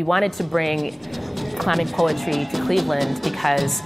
we wanted to bring Climbing PoeTree to Cleveland because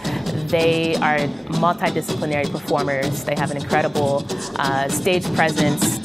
they are multidisciplinary performers. They have an incredible uh, stage presence.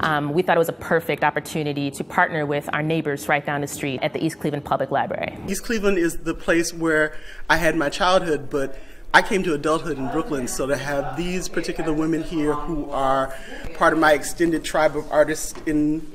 Um, we thought it was a perfect opportunity to partner with our neighbors right down the street at the East Cleveland Public Library. East Cleveland is the place where I had my childhood, but I came to adulthood in Brooklyn, so to have these particular women here who are part of my extended tribe of artists in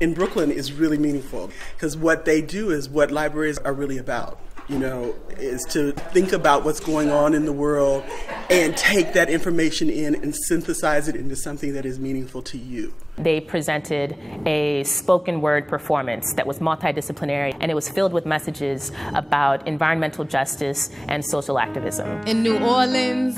in Brooklyn is really meaningful because what they do is what libraries are really about you know, is to think about what's going on in the world and take that information in and synthesize it into something that is meaningful to you. They presented a spoken word performance that was multidisciplinary and it was filled with messages about environmental justice and social activism. In New Orleans,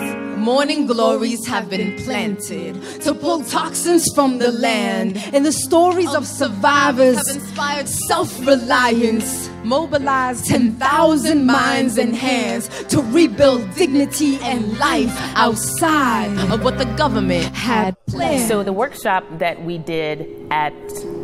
morning glories have been planted to pull toxins from the land, and the stories of survivors have inspired self reliance mobilize 10,000 minds and hands to rebuild dignity and life outside of what the government had planned. So, the workshop that we did at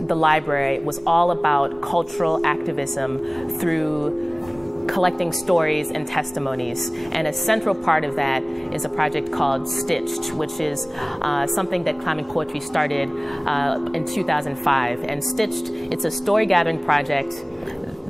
the library was all about cultural activism through collecting stories and testimonies. And a central part of that is a project called Stitched, which is uh, something that Climbing PoeTree started uh, in 2005. And Stitched, it's a story gathering project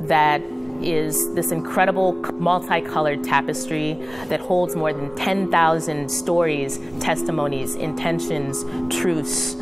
that is this incredible multicolored tapestry that holds more than 10,000 stories, testimonies, intentions, truths,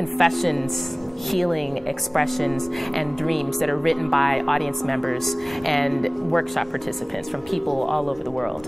confessions, healing expressions, and dreams that are written by audience members and workshop participants from people all over the world.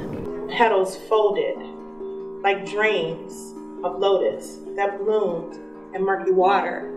Petals folded like dreams of lotus that bloomed in murky water.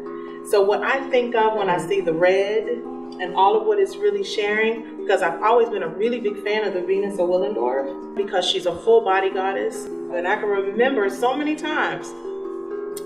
So, what I think of when I see the red and all of what it's really sharing because I've always been a really big fan of the Venus of Willendorf because she's a full body goddess. And I can remember so many times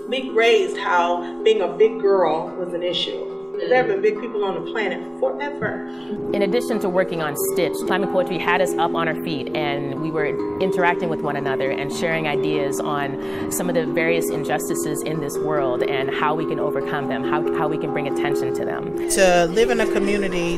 being raised how being a big girl was an issue. There have been big people on the planet forever. In addition to working on Stitch, Climbing PoeTree had us up on our feet and we were interacting with one another and sharing ideas on some of the various injustices in this world and how we can overcome them, how, how we can bring attention to them. To live in a community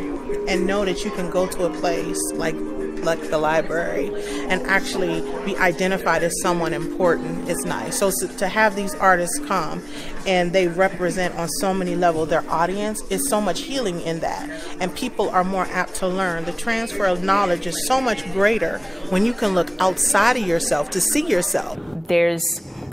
and know that you can go to a place like like the library and actually be identified as someone important is nice. So to have these artists come and they represent on so many levels their audience is so much healing in that and people are more apt to learn. The transfer of knowledge is so much greater when you can look outside of yourself to see yourself. There's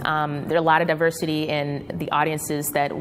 um, there's a lot of diversity in the audiences that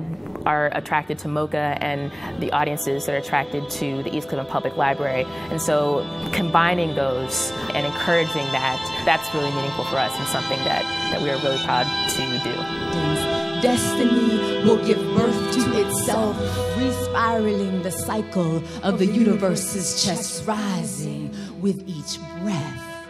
are attracted to MoCA and the audiences that are attracted to the East Cleveland Public Library. And so combining those and encouraging that, that's really meaningful for us and something that, that we are really proud to do. Destiny will give birth to itself, respiraling the cycle of the universe's chest rising with each breath.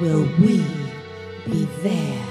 Will we be there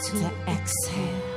to exhale?